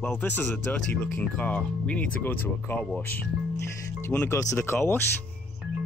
Well, this is a dirty looking car. We need to go to a car wash. Do you want to go to the car wash?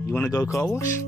You want to go car wash?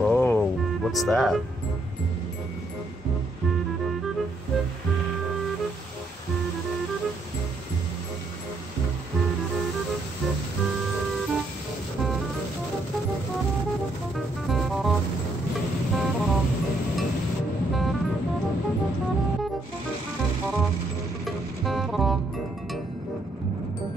Oh, what's that?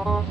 Aww.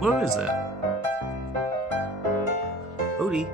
Where is it? Odee.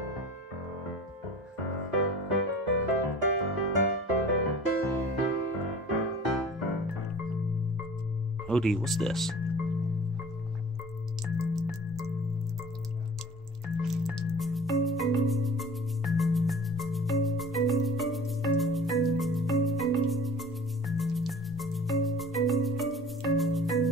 Odee, what's this?